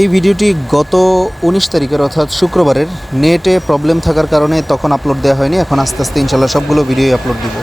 এই ভিডিওটি গত উনিশ তারিখের অর্থাৎ শুক্রবারের নেটে প্রবলেম থাকার কারণে তখন আপলোড দেওয়া হয়নি। এখন আস্তে আস্তে ইনশাল্লাহ সবগুলো ভিডিওই আপলোড দিব।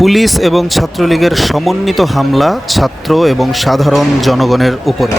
পুলিশ এবং ছাত্রলীগের সমন্বিত হামলা ছাত্র এবং সাধারণ জনগণের উপরে।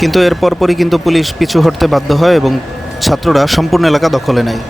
কিন্তু এর পরপরই কিন্তু পুলিশ পিছু হটতে বাধ্য হয় এবং ছাত্ররা সম্পূর্ণ এলাকা দখলে নেয়।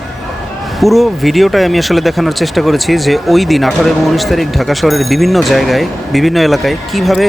পুরো ভিডিওটাই আমি আসলে দেখানোর চেষ্টা করেছি যে ওই দিন আঠারো এবং উনিশ তারিখ ঢাকা শহরের বিভিন্ন জায়গায়, বিভিন্ন এলাকায় কীভাবে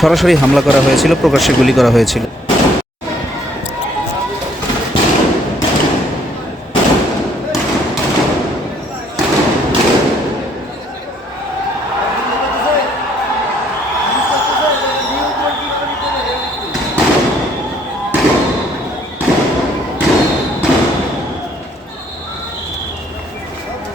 সরাসরি হামলা করা হয়েছিল, প্রকাশ্যে গুলি করা হয়েছিল।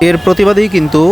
এর প্রতিবাদেই কিন্তু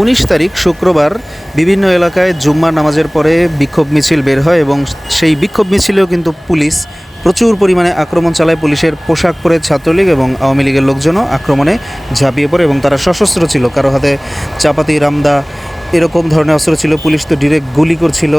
উনিশ তারিখ শুক্রবার বিভিন্ন এলাকায় জুম্মার নামাজের পরে বিক্ষোভ মিছিল বের হয় এবং সেই বিক্ষোভ মিছিলেও কিন্তু পুলিশ প্রচুর পরিমাণে আক্রমণ চালায়। পুলিশের পোশাক পরে ছাত্রলীগ এবং আওয়ামী লীগের লোকজনও আক্রমণে ঝাঁপিয়ে পড়ে এবং তারা সশস্ত্র ছিল। কারও হাতে চাপাতি, রামদা এরকম ধরনের অস্ত্র ছিল। পুলিশ তো ডিরেক্ট গুলি করছিল।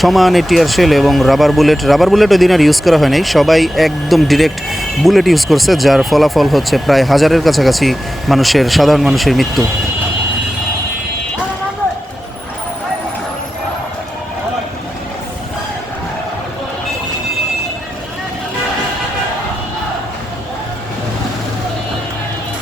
সমানে টিয়ার শেল এবং রাবার বুলেট রাবার বুলেট ওই দিন আর ইউজ করা হয়নি। সবাই একদম ডিরেক্ট বুলেট ইউজ করছে, যার ফলাফল হচ্ছে প্রায় হাজারের কাছাকাছি মানুষের, সাধারণ মানুষের মৃত্যু।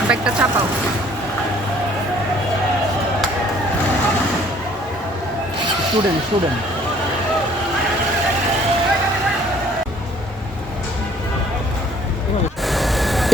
ব্যাগটা চাপাও। স্টুডেন্ট স্টুডেন্ট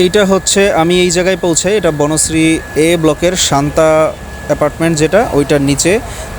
এইটা হচ্ছে, আমি এই জায়গায় পৌঁছাই, এটা বনশ্রী এ ব্লকের শান্তা অ্যাপার্টমেন্ট যেটা, ওইটার নিচে।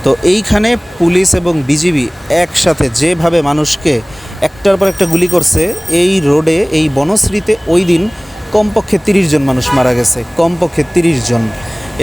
তো এইখানে পুলিশ এবং বিজিবি একসাথে যেভাবে মানুষকে একটার পর একটা গুলি করছে, এই রোডে, এই বনশ্রীতে ওই দিন কমপক্ষে তিরিশ জন মানুষ মারা গেছে, কমপক্ষে তিরিশ জন।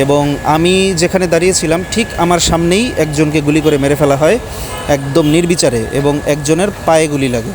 এবং আমি যেখানে দাঁড়িয়েছিলাম, ঠিক আমার সামনেই একজনকে গুলি করে মেরে ফেলা হয়, একদম নির্বিচারে এবং একজনের পায়ে গুলি লাগে।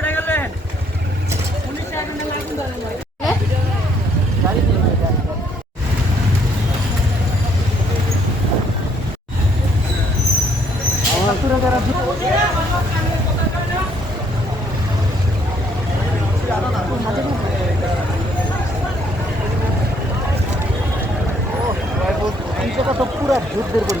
পুরা ভূত বের করি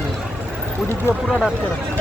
ওদিক দিয়ে পুরা ডাকতে রাখছে।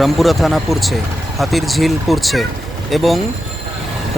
রামপুরা থানা পড়ছে, হাতির ঝিল পড়ছে এবং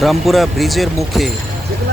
রামপুরা ব্রিজের মুখে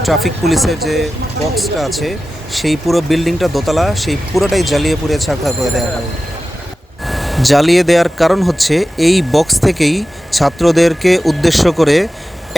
ট্রাফিক পুলিশের যে বক্সটা আছে, সেই পুরো বিল্ডিংটা দোতলা, সেই পুরোটাই জ্বালিয়ে পুড়ে ছাড়খাড় করে দেওয়া হয়। জ্বালিয়ে দেওয়ার কারণ হচ্ছে, এই বক্স থেকেই ছাত্রদেরকে উদ্দেশ্য করে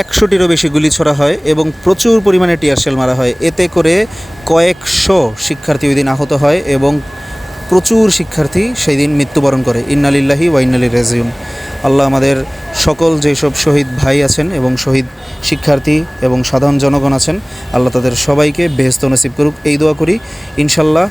একশোটিরও বেশি গুলি ছোড়া হয় এবং প্রচুর পরিমাণে টিয়ার শেল মারা হয়। এতে করে কয়েকশো শিক্ষার্থী ওই দিন আহত হয় এবং প্রচুর শিক্ষার্থী সেই দিন মৃত্যুবরণ করে। ইন্নালিল্লাহি ওয়াইনালি রেজিউম আল্লাহ আমাদের সকল যেসব শহীদ ভাই আছেন এবং শহীদ শিক্ষার্থী এবং সাধারণ জনগণ আছেন, আল্লাহ তাদের সবাইকে বেহস্ত নসিব করুক। এই দোয়া করি, ইনশাল্লাহ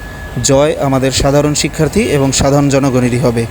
জয় আমাদের সাধারণ শিক্ষার্থী এবং সাধারণ জনগণেরই হবে।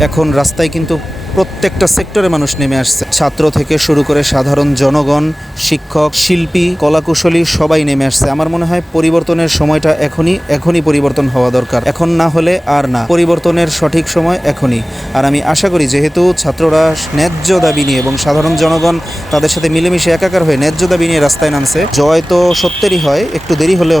এখন রাস্তায় কিন্তু প্রত্যেকটা সেক্টরে মানুষ নেমে আসছে। ছাত্র থেকে শুরু করে সাধারণ জনগণ, শিক্ষক, শিল্পী, কলাকুশলী সবাই নেমে আসছে। আমার মনে হয় পরিবর্তনের সময়টা এখনই এখনই পরিবর্তন হওয়া দরকার। এখন না হলে আর না। পরিবর্তনের সঠিক সময় এখনই। আর আমি আশা করি যেহেতু ছাত্ররা ন্যায্য দাবি নিয়ে এবং সাধারণ জনগণ তাদের সাথে মিলেমিশে একাকার হয়ে ন্যায্য দাবি নিয়ে রাস্তায় নামছে, জয় তো সত্যেরই হয়, একটু দেরি হলেও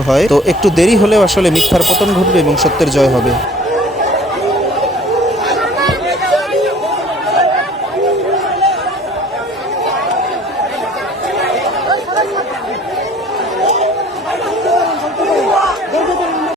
হয়। তো একটু দেরি হলেও আসলে মিথ্যার পতন ঘটবে এবং সত্যের জয় হবে।